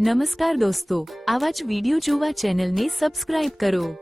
નમસ્કાર દોસ્તો, આવા જ વિડિયો જોવા ચેનલને સબસ્ક્રાઇબ કરો.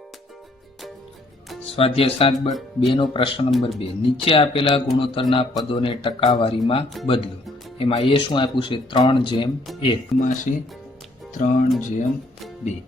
સ્વાધ્યાય સાત બટ બે નો પ્રશ્ન નંબર બે. નીચે આપેલા ગુણોત્તરના પદોને ટકાવારીમાં બદલો. એમાં એ શું આપ્યું છે? ત્રણ જેમ એક. છે ત્રણ જેમ બે.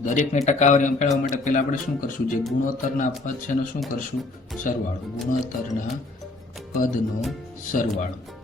દરેકને ટકાવારીમાં ફેરવવા માટે પહેલા આપણે શું કરશું? જે ગુણોત્તરના પદ છે એનો શું કરશું? સરવાળો. ગુણોત્તરના પદનો સરવાળો.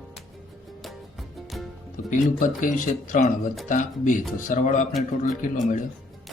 તો પેલું પદ કયું છે? ત્રણ વત્તા બે. તો સરવાળો આપણે ટોટલ કેટલો મળ્યો?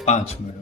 પાંચ મળ્યો.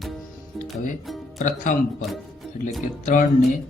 હવે પ્રથમ પદ, એટલે કે ત્રણને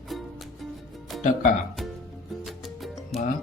ટકામાં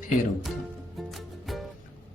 ફેરવતા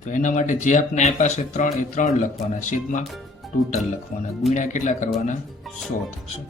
તો એના માટે જે આપણે આપ્યા છે ત્રણ, એ ત્રણ લખવાના સિદ્ધમાં ટોટલ લખવાના. ગુણ્યા કેટલા કરવાના? સો થશે.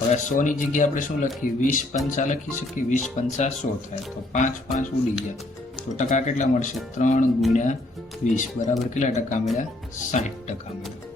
હવે સોની જગ્યાએ આપણે શું લખીએ? વીસ પંચા લખી શકીએ? વીસ પંચા સો થાય. તો પાંચ પાંચ ઉડી ગયા. તો ટકા કેટલા મળશે? ત્રણ ગુણ્યા વીસ. બરાબર કેટલા ટકા મળ્યા? સાઠ ટકા મળ્યા.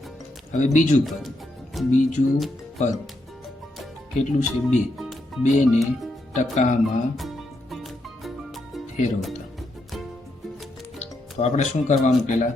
હવે બીજું પદ. બીજું પદ. કેટલું છે? બે. બે ને ટકામાં ફેરવતા. તો આપણે શું કરવાનું પહેલા?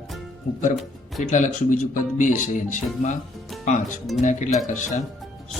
ઉપર કેટલા લખશું બીજું પદ? બે છે. છેદમાં પાંચ. ગુણ્યા કેટલા કરશે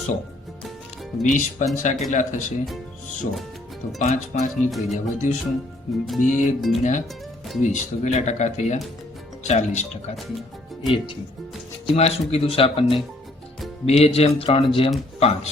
સો. વીસ પંચા કેટલા થશે? સો. તો પાંચ પાંચ નીકળી જાય. વધ્યું શું બે ગુણ્યા વીસ. તો કેટલા ટકા થયા? ચાલીસ ટકા થયા. એ થયું. એમાં શું કીધું છે આપણને? બે જેમ ત્રણ જેમ પાંચ.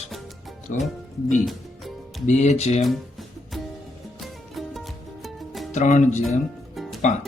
તો બી બે જેમ ત્રણ જેમ પાંચ.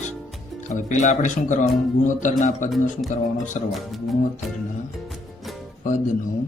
હવે પહેલાં આપણે શું કરવાનું? ગુણોત્તરના પદનો શું કરવાનો? સરવાળો ગુણોત્તરના પદનો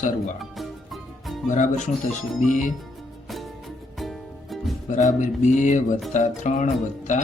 સરવાળો બરાબર શું થશે? બે. બરાબર બે વત્તા ત્રણ વત્તા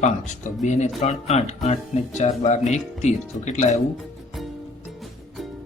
પાંચ. તો બે ને ત્રણ આઠ. આઠ ને ચાર, બાર ને એક, તેર. તો કેટલા આવ્યું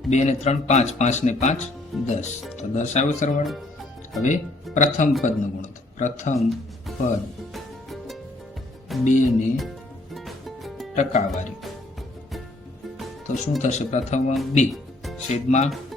બે ને ત્રણ, પાંચ. પાંચ ને પાંચ, દસ. તો દસ આવ્યો સરવાળો. હવે પ્રથમ પદનો ગુણોત્તર. પ્રથમ પદ બે ને ટકાવારી તો શું થશે? પ્રથમ બે. છેદમાં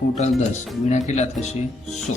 ટોટલ દસ. ગુણ્યા કેટલા થશે? સો.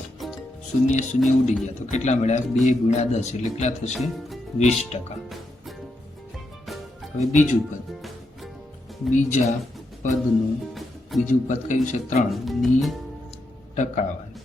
શૂન્ય શૂન્ય ઉડી ગયા. તો કેટલા મળ્યા? બે ગુણ્યા દસ. એટલે કેટલા થશે? વીસ ટકા. હવે બીજું પદ. બીજા પદનું બીજું પદ કયું છે? ત્રણ. ની ટકાવારી.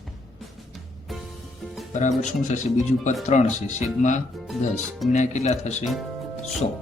બરાબર શું થશે? બીજું પદ ત્રણ છે. છેદમાં દસ. ગુણ્યા કેટલા થશે? સો.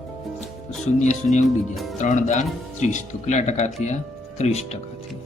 શૂન્ય શૂન્ય ઉડી ગયા. ત્રણ દાન ત્રીસ. તો કેટલા ટકા થયા? ત્રીસ ટકા થયા.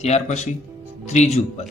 ત્યાર પછી ત્રીજું પદ.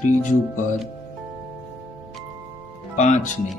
ત્રીજું પદ પાંચને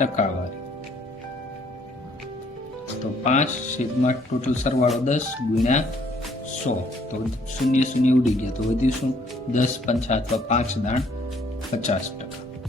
ટકાવારી. તો પાંચ છેદમાં ટોટલ સરવાળો દસ ગુણ્યા સો. તો શૂન્ય શૂન્ય ઉડી ગયા. તો વધ્યું શું દસ પંચા અથવા પાંચ દાણ પચાસ ટકા.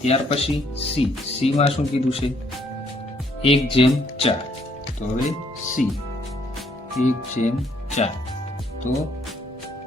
ત્યાર પછી સી. સીમાં શું કીધું છે? એક જેમ ચાર. તો હવે સી. એક જેમ ચાર તો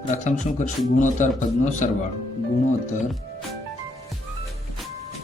પ્રથમ શું કરશું? ગુણોત્તર પદનો સરવાળો. ગુણોત્તર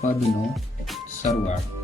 પદનો સરવાળો.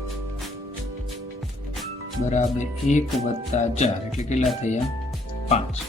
બરાબર એક વત્તા ચાર. એટલે કેટલા થયા? પાંચ.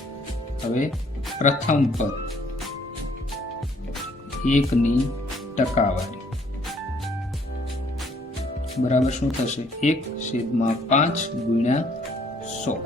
હવે પ્રથમ પદ. એકની ટકાવારી. બરાબર શું થશે? એક છેદમાં પાંચ ગુણ્યા સો.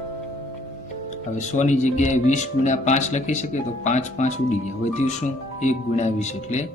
હવે સોની જગ્યાએ વીસ ગુણ્યા પાંચ લખી શકીએ તો પાંચ પાંચ ઉડી ગયા. વધ્યું શું? એક ગુણ્યા વીસ એટલે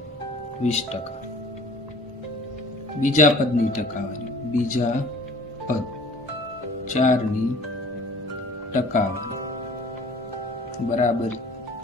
વીસ ટકા. બીજા પદની ટકાવારી. બીજા પદ. ચારની ટકાવારી. બરાબર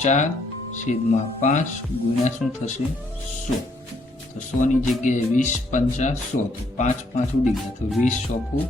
ચાર છેદમાં પાંચ ગુણ્યા શું થશે? સો. તો સોની જગ્યાએ વીસ પંચા સો. તો પાંચ પાંચ ઉડી ગયા. તો વીસ ચોખ્ખું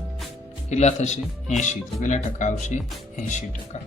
કેટલા થશે? એંશી. તો કેટલા ટકા આવશે? એંશી ટકા.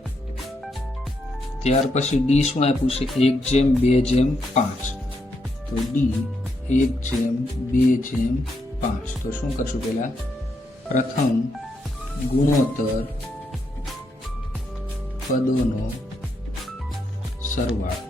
ત્યાર પછી ડી શું આપ્યું છે? એક જેમ, બે જેમ, પાંચ. તો ડી, એક જેમ, બે જેમ, પાંચ. તો શું કરશું પહેલાં? પ્રથમ ગુણોત્તર પદોનો સરવાળો.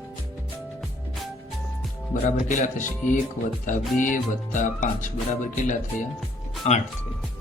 બરાબર કેટલા થશે? એક વત્તા બે વત્તા પાંચ. બરાબર કેટલા થયા? આઠ થયા.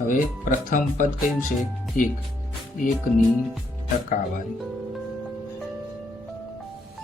હવે પ્રથમ પદ કયું છે? એક. એકની ટકાવારી.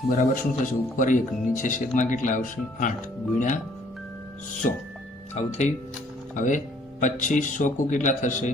બરાબર શું થશે? ઉપર એક, નીચે છેદમાં કેટલા આવશે? આઠ ગુણ્યા સો. આવું થયું? હવે પચીસ ચોકું કેટલા થશે?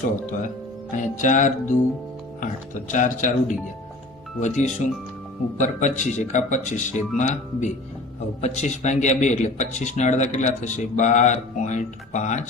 સો. તો અહીંયા ચાર દુ આઠ. તો ચાર ચાર ઉડી ગયા. વધ્યું શું? ઉપર પચીસ, એકા પચીસ, છેદમાં બે. હવે પચીસ ભાગ્યા બે એટલે પચીસના અડધા કેટલા થશે? બાર પોઈન્ટ પાંચ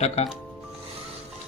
ટકા.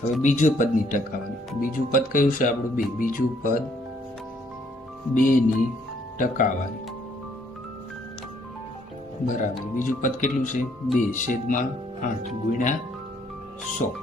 હવે બીજું પદની ટકાવારી. બીજું પદ કયું છે આપણું બે? બીજું પદ બેની ટકાવારી. બરાબર. બીજું પદ કેટલું છે? બે છેદમાં આઠ ગુણ્યા સો.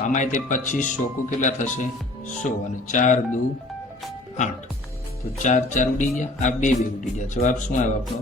આમાં તે પચીસ ચોકું કેટલા થશે? સો અને ચાર દુ આઠ. તો ચાર ચાર ઉડી ગયા. આ બે બે ઉડી ગયા. જવાબ શું આવ્યો આપણો?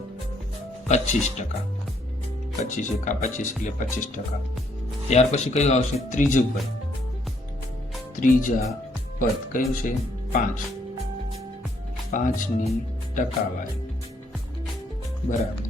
પચીસ ટકા. પચીસ એકા પચીસ એટલે પચીસ ટકા. ત્યાર પછી કયું આવશે? ત્રીજું પદ. ત્રીજા પદ કયું છે? પાંચ. પાંચની ટકાવારી. બરાબર.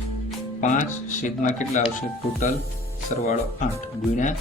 પાંચ છેદમાં કેટલા આવશે? ટોટલ સરવાળો આઠ ગુણ્યા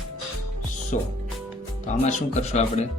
સો. તો આમાં શું કરશું આપણે?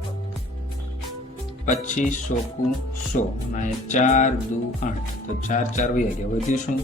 પચીસ સોકું સો. અને ચાર દુ આઠ. તો ચાર ચાર વહી ગયા. વધ્યું શું?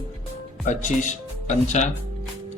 પચીસ પંચા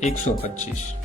એકસો પચીસ.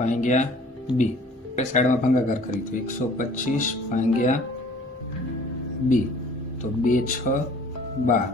ભાંગ્યા બે. સાઈડમાં ભંગાકાર કરી તો એકસો પચીસ ભાંગ્યા બે. તો બે, છ, બાર.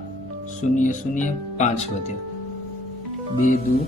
શૂન્ય શૂન્ય, પાંચ વધ્યા. બે, દુ,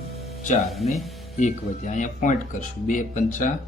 ચાર ને એક વધ્યા. અહીંયા પોઈન્ટ કરશું. બે પંચા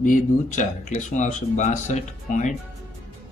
બે, દુ, ચાર. એટલે શું આવશે? બાસઠ પોઈન્ટ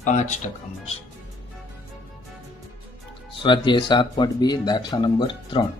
પાંચ ટકા મળશે. સ્વાધ્યાય સાત પોઈન્ટ બે, દાખલા નંબર ત્રણ.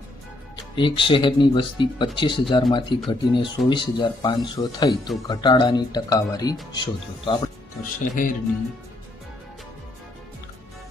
એક શહેરની વસ્તી પચીસ હજારમાંથી ઘટીને ચોવીસ હજાર પાંચસો થઈ તો ઘટાડાની ટકાવારી શોધો. તો આપણે તો શહેરની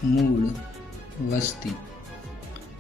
મૂળ વસ્તી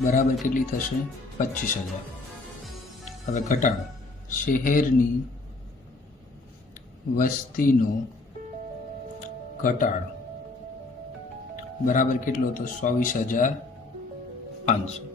બરાબર કેટલી થશે? પચીસ હજાર. હવે ઘટાડો. શહેરની વસ્તીનો ઘટાડો બરાબર કેટલો હતો? ચોવીસ હજાર પાંચસો.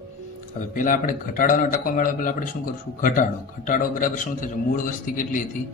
હવે પહેલાં આપણે ઘટાડાનો ટકો મેળવવા પહેલાં આપણે શું કરશું? ઘટાડો. ઘટાડો બરાબર શું થશે? મૂળ વસ્તી કેટલી હતી?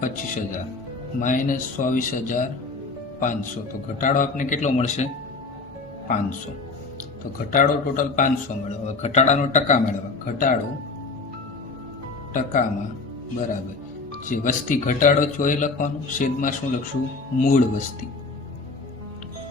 પચીસ હજાર. માઇનસ ચોવીસ હજાર પાંચસો. તો ઘટાડો આપને કેટલો મળશે? પાંચસો. તો ઘટાડો ટોટલ પાંચસો મળ્યો. હવે ઘટાડાનો ટકા મેળવવા. ઘટાડો ટકામાં બરાબર. જે વસ્તી ઘટાડો છો એ લખવાનું. છેદમાં શું લખશું? મૂળ વસ્તી.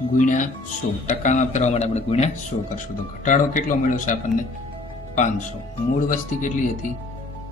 ગુણ્યા સો. ટકામાં ફેરવા માટે આપણે ગુણ્યા સો કરશું. તો ઘટાડો કેટલો મળ્યો છે આપણને? પાંચસો. મૂળ વસ્તી કેટલી હતી?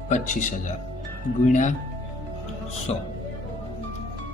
પચીસ હજાર. ગુણ્યા સો.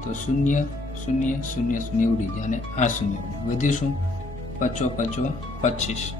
તો શૂન્ય શૂન્ય શૂન્ય શૂન્ય ઉડી ગયા અને આ શૂન્ય ઉડી વધ્યું શું? પચો પચો, પચીસ.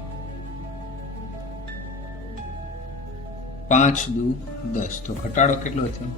પાંચ દુ દસ. તો ઘટાડો કેટલો થયો?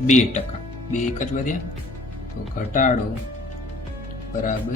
બે ટકા. બે એક જ વધ્યા? તો ઘટાડો બરાબર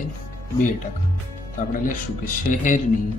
બે ટકા. તો આપણે લઈશું કે શહેરની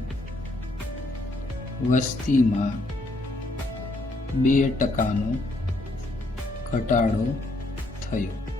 વસ્તીમાં બે ટકાનો ઘટાડો થયો.